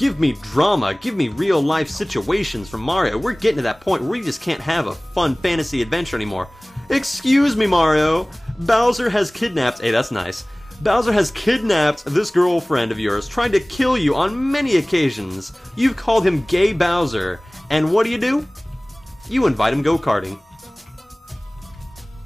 Give me drama, give me real life situations from Mario. We're getting to that point where we just can't have a fun fantasy adventure anymore. Excuse me, Mario. Bowser has kidnapped. Hey, that's nice. Bowser has kidnapped this girlfriend of yours, tried to kill you on many occasions. You've called him Gay Bowser, and what do you do? You invite him go karting.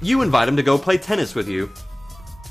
You invite him to go play tennis with you.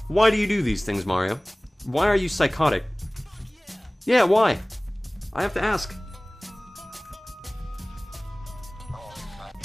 Why do you do these things, Mario? Why are you psychotic? Yeah, why? I have to ask.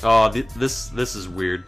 Oh, th this this is weird.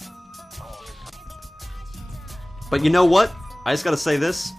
But you know what? I just gotta say this.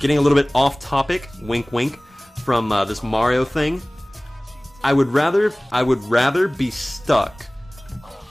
Getting a little bit off topic, wink wink, from uh, this Mario thing. I would rather I would rather be stuck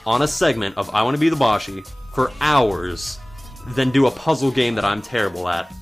on a segment of I Want to Be the Boshy for hours than do a puzzle game that I'm terrible at.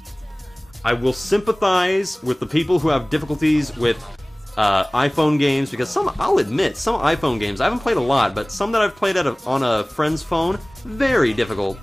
I will sympathize with the people who have difficulties with uh, iPhone games because some, I'll admit, some iPhone games I haven't played a lot, but some that I've played a, on a friend's phone, very difficult.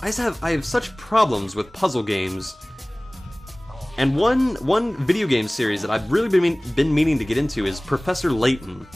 I have I have such problems with puzzle games. And one one video game series that I've really been been meaning to get into is Professor Layton,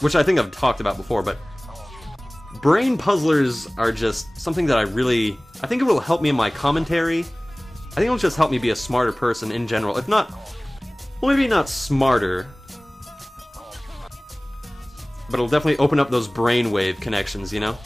which I think I've talked about before, but brain puzzlers are just something that I really I think it will help me in my commentary. I think it'll just help me be a smarter person in general. If not well maybe not smarter. But it'll definitely open up those brainwave connections, you know?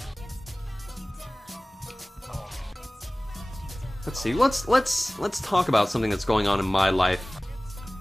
Let's see. Let's let's let's talk about something that's going on in my life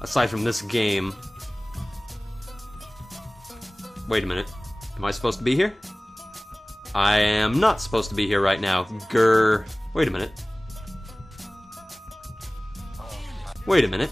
aside from this game. Wait a minute. Am I supposed to be here? I am not supposed to be here right now. Grr. Wait a minute. Wait a minute.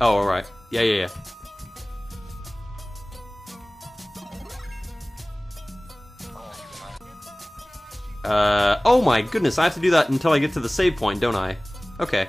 Oh, alright. Yeah, yeah, yeah. Uh, oh my goodness, I have to do that until I get to the save point, don't I? Okay.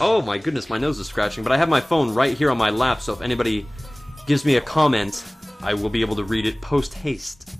Oh my goodness, my nose is scratching, but I have my phone right here on my lap, so if anybody gives me a comment, I will be able to read it post haste.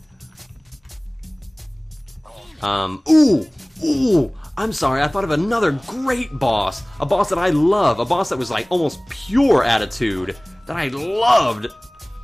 Um, ooh, ooh, I'm sorry, I thought of another great boss. A boss that I love, a boss that was like almost pure attitude, that I loved.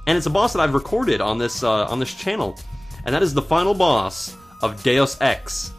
And it's a boss that I've recorded on this, uh, on this channel. And that is the final boss of Deus Ex.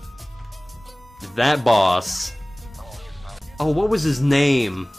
That boss Oh, what was his name?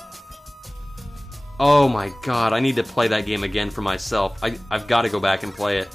Oh my god, I need to play that game again for myself. I, I've got to go back and play it.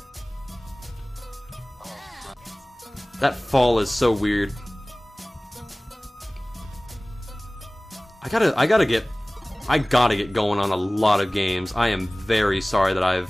That fall is so weird. I gotta, I gotta get, I gotta get going on a lot of games. I am very sorry that I've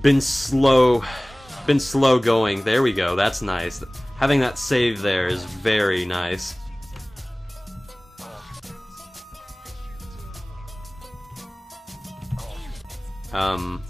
been slow, been slow going. There we go, that's nice. Having that save there is very nice. Um,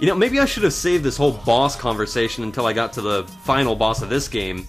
you know, maybe I should have saved this whole boss conversation until I got to the final boss of this game.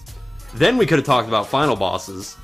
Then we could have talked about final bosses.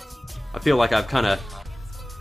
I feel like I've kind of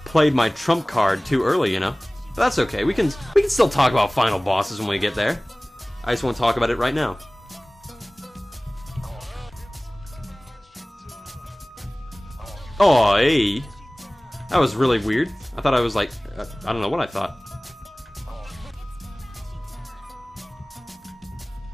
played my trump card too early, you know. But that's okay. We can we can still talk about final bosses when we get there. I just want to talk about it right now. Oh, hey. That was really weird. I thought I was like, uh, I don't know what I thought.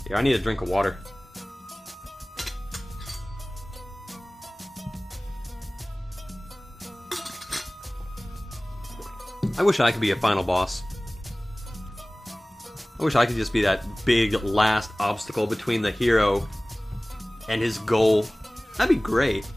Yeah, I need a drink of water. I wish I could be a final boss. I wish I could just be that big last obstacle between the hero and his goal. That'd be great.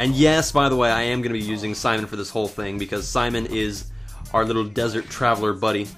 And yes, by the way, I am going to be using Simon for this whole thing because Simon is our little desert traveler buddy.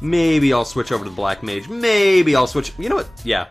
Maybe I'll switch over to the Black Mage. Maybe I'll switch. You know what? Yeah.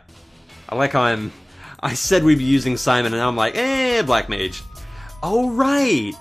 I like how I'm. I said we'd be using Simon, and I'm like, eh, Black Mage. Oh, right.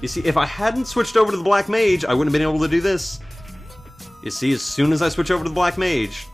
You see, if I hadn't switched over to the Black Mage, I wouldn't have been able to do this. You see, as soon as I switch over to the Black Mage.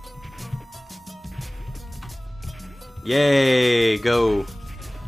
Yay, go.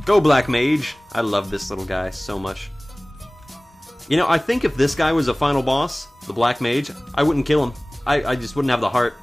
Go, Black Mage. I love this little guy so much. You know, I think if this guy was a final boss, the Black Mage, I wouldn't kill him. I, I just wouldn't have the heart.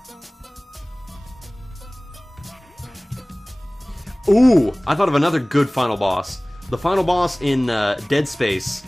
Ooh, I thought of another good final boss. The final boss in uh, Dead Space.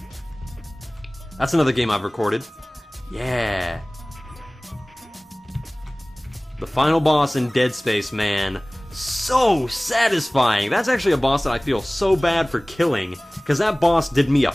That's another game I've recorded. Yeah. The final boss in Dead Space, man. So satisfying. That's actually a boss that I feel so bad for killing. Because that boss did me a...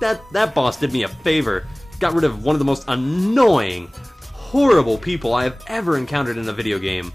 That, that boss did me a favor. Got rid of one of the most annoying, horrible people I have ever encountered in a video game.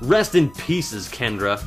Rest in pieces, Kendra.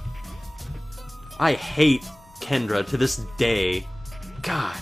I hate Kendra to this day. God.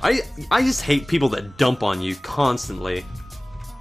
I I just hate people that dump on you constantly.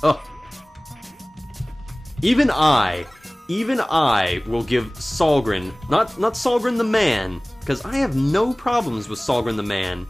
Ugh. Even I, even I will give Solgryn, not not Solgryn the man, because I have no problems with Solgryn the man.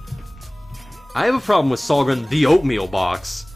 I have a problem with Solgryn the oatmeal box.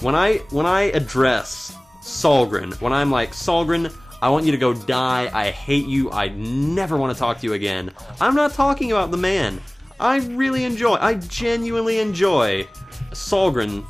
When I when I address Solgryn, when I'm like, Solgryn, I want you to go die, I hate you, I never want to talk to you again, I'm not talking about the man. I really enjoy, I genuinely enjoy Solgryn.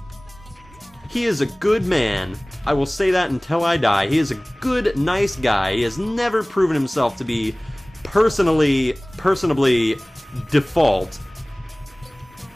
He is a good man. I will say that until I die. He is a good, nice guy. He has never proven himself to be personally, personably default.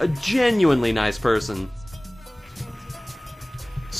A genuinely nice person.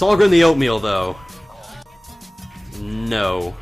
Solgryn the oatmeal, though. No.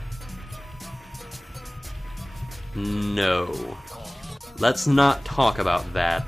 No. Let's not talk about that.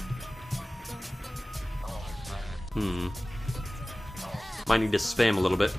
Hmm. Might need to spam a little bit.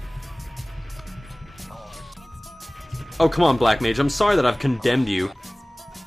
Oh, come on, Black Mage. I'm sorry that I've condemned you.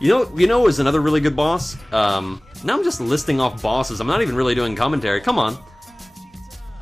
You know, you know, is another really good boss. Um, now I'm just listing off bosses. I'm not even really doing commentary. Come on.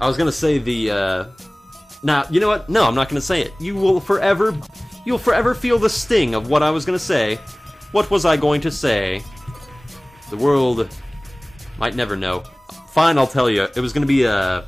I was gonna say the. Uh... Now, you know what? No, I'm not gonna say it. You will forever, you'll forever feel the sting of what I was gonna say. What was I going to say? The world might never know. Fine, I'll tell you. It was gonna be uh,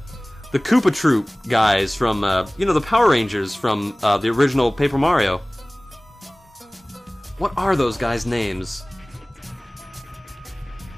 the Koopa Troop guys from, uh, you know, the Power Rangers from uh, the original Paper Mario. What are those guys' names?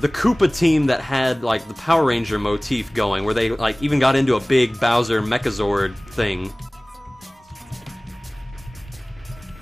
The Koopa team that had like the Power Ranger motif going, where they like even got into a big Bowser Mechazord thing.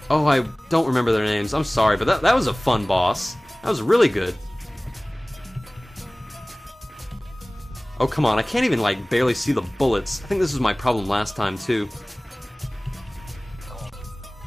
Oh, I don't remember their names. I'm sorry, but that that was a fun boss. That was really good. Oh, come on. I can't even, like, barely see the bullets. I think this was my problem last time, too.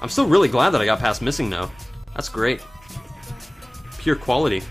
I'm still really glad that I got past missing, though. That's great. Pure quality.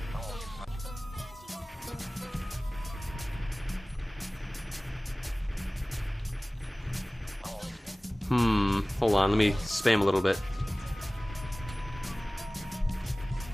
Hmm, hold on, let me spam a little bit.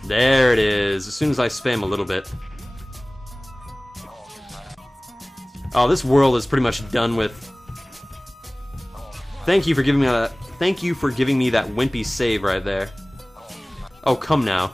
There it is, as soon as I spam a little bit. Oh, this world is pretty much done with. Thank you for giving me that. Thank you for giving me that wimpy save right there. Oh, come now.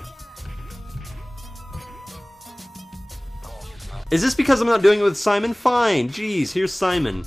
Is this because I'm not doing it with Simon? Fine. Jeez, here's Simon.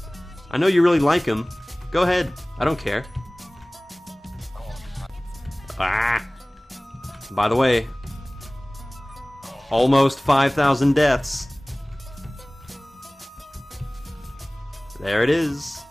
I know you really like him. Go ahead. I don't care. Ah. By the way, almost 5,000 deaths. There it is.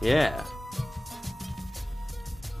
Yeah.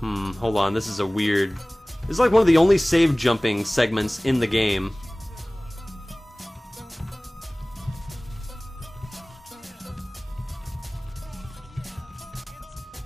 Hmm, hold on, this is a weird... This is like one of the only save jumping segments in the game.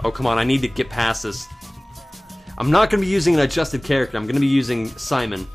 Oh, come on, I need to get past this. I'm not going to be using an adjusted character, I'm going to be using Simon.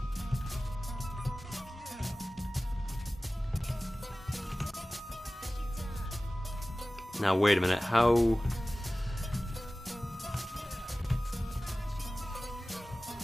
Now, wait a minute, how...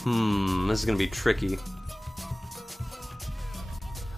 Hmm, this is going to be tricky.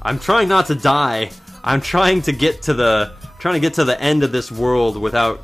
I'm trying not to die. I'm trying to get to the trying to get to the end of this world without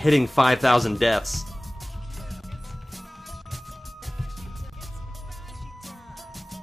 hitting 5,000 deaths.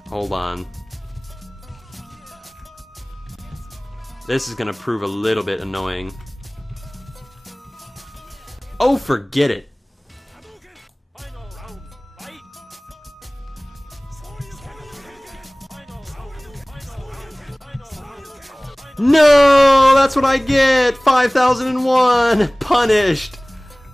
Hold on. This is gonna prove a little bit annoying. Oh, forget it. No, that's what I get. 5001 punished.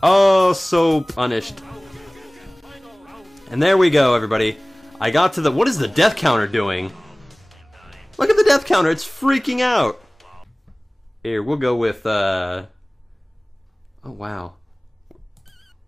Oh, so punished. And there we go, everybody. I got to the... What is the death counter doing? Look at the death counter. It's freaking out. Here, we'll go with, uh... Oh, wow.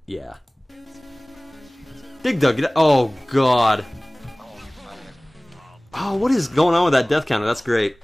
Yeah. Dig Dug. Oh, God. Oh, what is going on with that death counter? That's great.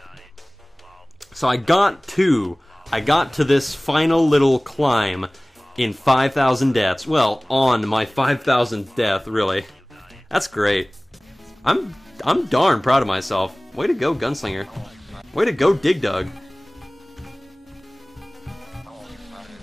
So I got to, I got to this final little climb in 5,000 deaths. Well, on my 5,000th death, really. That's great. I'm, I'm darn proud of myself. Way to go, Gunslinger. Way to go, Dig Dug.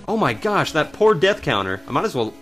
Oh my gosh, that poor death counter. I might as well,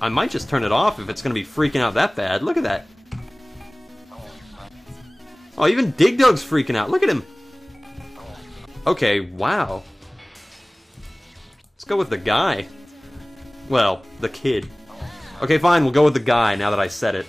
I might just turn it off if it's going to be freaking out that bad. Look at that. Oh, even Dig Dug's freaking out. Look at him. Okay, wow. Let's go with the guy. Well, the kid. Okay, fine, we'll go with the guy now that I said it.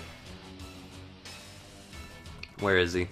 Where is he?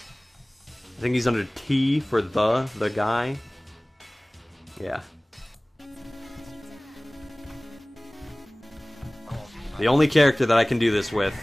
I think he's under T for the, the guy. Yeah. The only character that I can do this with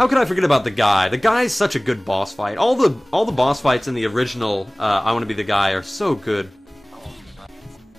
how could I forget about the guy? The guy is such a good boss fight. All the all the boss fights in the original uh, I Want to Be the Guy are so good.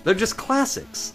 They're just classics.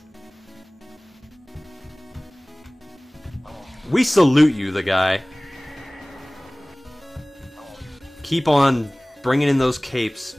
We salute you, the guy. Keep on bringing in those capes.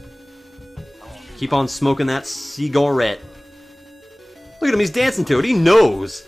Keep on smoking that cigarette. Look at him, he's dancing to it. He knows.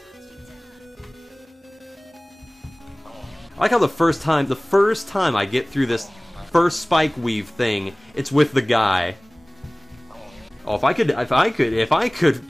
I like how the first time, the first time I get through this first spike weave thing, it's with the guy. Oh, if I could, if I could, if I could,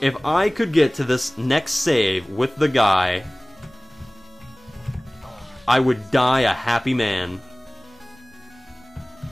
if I could get to this next save with the guy, I would die a happy man.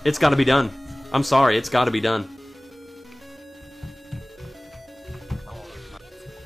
It's gotta be done. I'm sorry, it's gotta be done.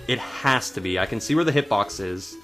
It has to be. I can see where the hitbox is.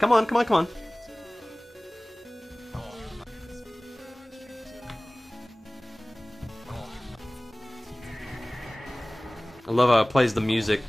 Come on, come on, come on. I love how it plays the music.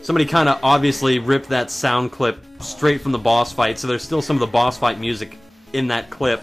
Somebody kind of obviously ripped that sound clip straight from the boss fight, so there's still some of the boss fight music in that clip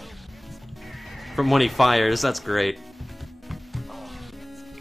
from when he fires. That's great.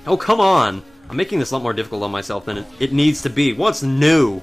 Oh, come on! I'm making this a lot more difficult on myself than it, it needs to be. What's new?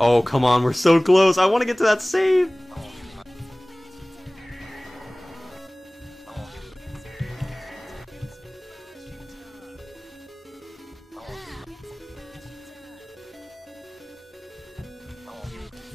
Oh, come on, we're so close. I want to get to that save.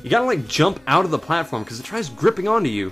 You gotta like jump out of the platform because it tries gripping onto you.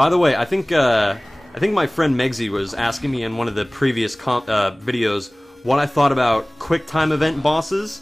By the way, I think uh, I think my friend Megsy was asking me in one of the previous uh, videos what I thought about quick time event bosses,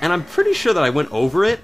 and I'm pretty sure that I went over it.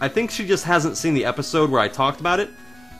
I think she just hasn't seen the episode where I talked about it.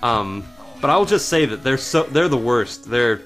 Um, but I'll just say that they're so they're the worst. They're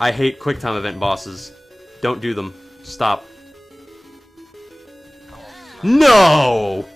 I hate quick time event bosses. Don't do them. Stop. No!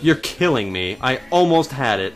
You're killing me. I almost had it.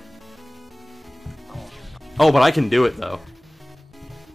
Oh, but I can do it, though.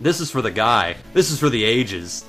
This is for the guy. This is for the ages.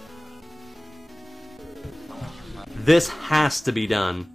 This has to be done.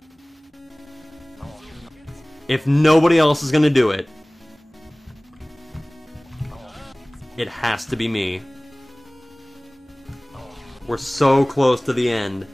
If nobody else is gonna do it, it has to be me. We're so close to the end.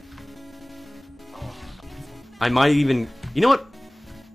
I might even... You know what?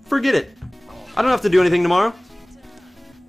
Forget it. I don't have to do anything tomorrow.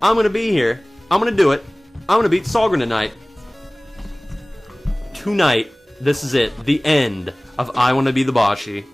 I'm gonna be here. I'm gonna do it. I'm gonna beat Solgryn tonight. Tonight, this is it. The end of I Wanna Be the Boshy.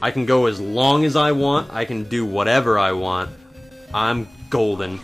I can go as long as I want. I can do whatever I want. I'm golden.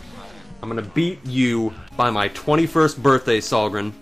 I'm gonna beat you by my 21st birthday, Solgryn.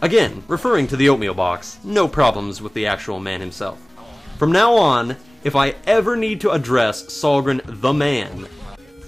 Again, referring to the oatmeal box, no problems with the actual man himself. From now on, if I ever need to address Solgryn the man,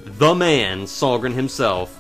the man, Solgryn himself,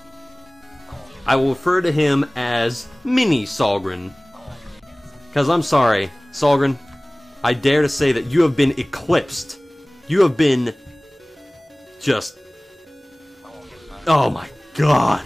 I will refer to him as Mini Solgryn. Because I'm sorry, Solgryn, I dare to say that you have been eclipsed. You have been just. Oh my god.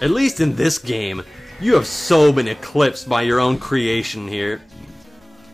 At least in this game, you have so been eclipsed by your own creation here.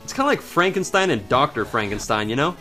It's kind of like Frankenstein and Dr. Frankenstein, you know?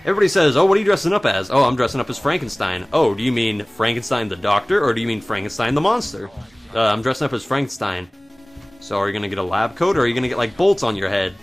Everybody says, oh, what are you dressing up as? Oh, I'm dressing up as Frankenstein. Oh, do you mean Frankenstein the doctor, or do you mean Frankenstein the monster? Uh, I'm dressing up as Frankenstein. So are you gonna get a lab coat, or are you gonna get, like, bolts on your head?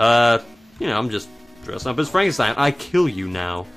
Uh, you know, I'm just dressing up as Frankenstein. I kill you now.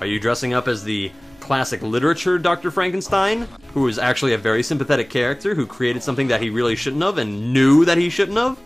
Are you dressing up as the classic literature Dr. Frankenstein, who is actually a very sympathetic character who created something that he really shouldn't have and knew that he shouldn't have?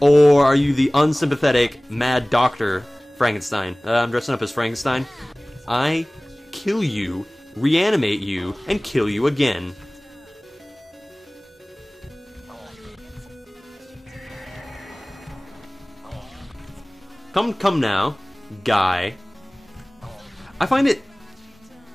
Or are you the unsympathetic mad doctor Frankenstein? Uh, I'm dressing up as Frankenstein. I kill you, reanimate you, and kill you again. Come, come now, guy. I find it,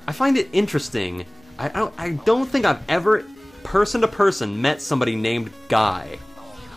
I find it interesting. I, don't, I don't think I've ever, person to person, met somebody named Guy.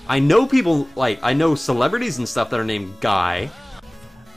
I know people like I know celebrities and stuff that are named Guy.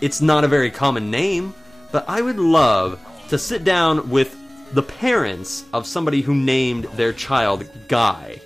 It's not a very common name, but I would love to sit down with the parents of somebody who named their child Guy.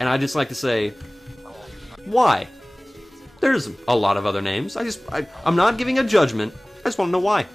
And I'd just like to say, why? There's a lot of other names. I just I, I'm not giving a judgment. I just want to know why.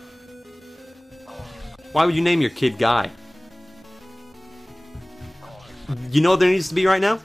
Why would you name your kid Guy? You know what there needs to be right now?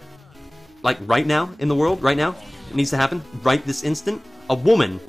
like right now in the world, right now, it needs to happen right this instant. A woman,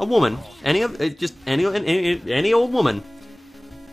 a woman, any of uh, just any any any old woman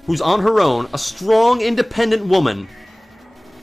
who's on her own, a strong, independent woman,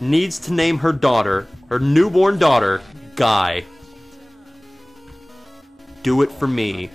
needs to name her daughter, her newborn daughter, Guy. Do it for me,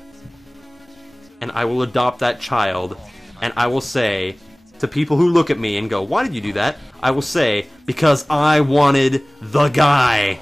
and I will adopt that child, and I will say to people who look at me and go, Why did you do that? I will say, Because I wanted the guy.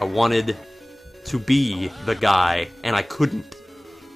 I wanted to be the guy, and I couldn't.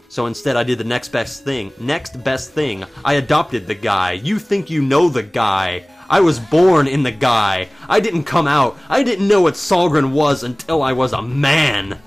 So instead, I did the next best thing. Next best thing, I adopted the guy. You think you know the guy. I was born in the guy. I didn't come out. I didn't know what Solgryn was until I was a man.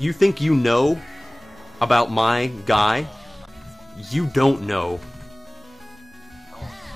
You think you know about my guy? You don't know.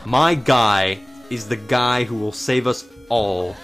My guy is the guy who will save us all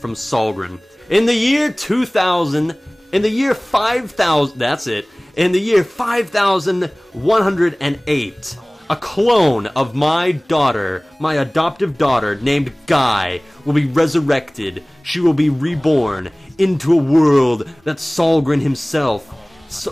from Solgryn. In the year 2000, in the year 5000, that's it, in the year 5108, a clone of my daughter, my adoptive daughter, named Guy, will be resurrected. She will be reborn into a world that Solgryn himself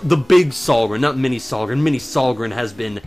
the big Solgryn, not Mini Solgryn. Mini Solgryn has been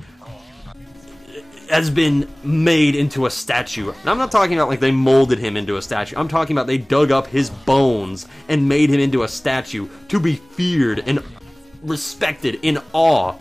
has been made into a statue. Now, I'm not talking about like they molded him into a statue. I'm talking about they dug up his bones and made him into a statue to be feared and respected in awe.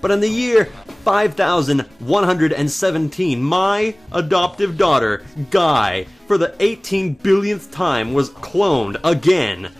But in the year 5117, my adoptive daughter, Guy, for the 18 billionth time was cloned again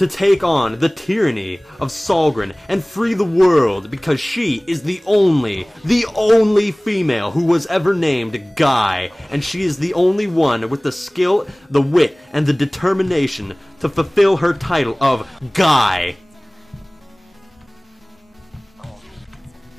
to take on the tyranny of Solgryn and free the world because she is the only, the only female who was ever named Guy, and she is the only one with the skill, the wit, and the determination to fulfill her title of Guy.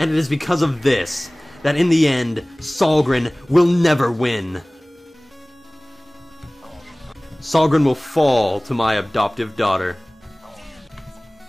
And it is because of this that in the end, Solgryn will never win. Solgryn will fall to my adoptive daughter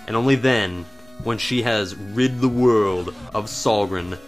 and only then, when she has rid the world of Solgryn,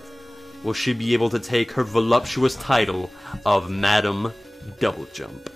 will she be able to take her voluptuous title of Madam Double Jump.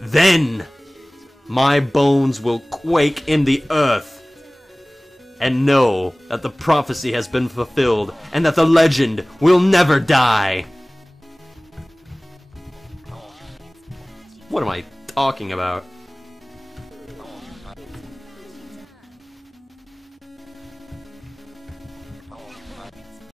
Then, my bones will quake in the earth and know that the prophecy has been fulfilled and that the legend will never die. What am I talking about?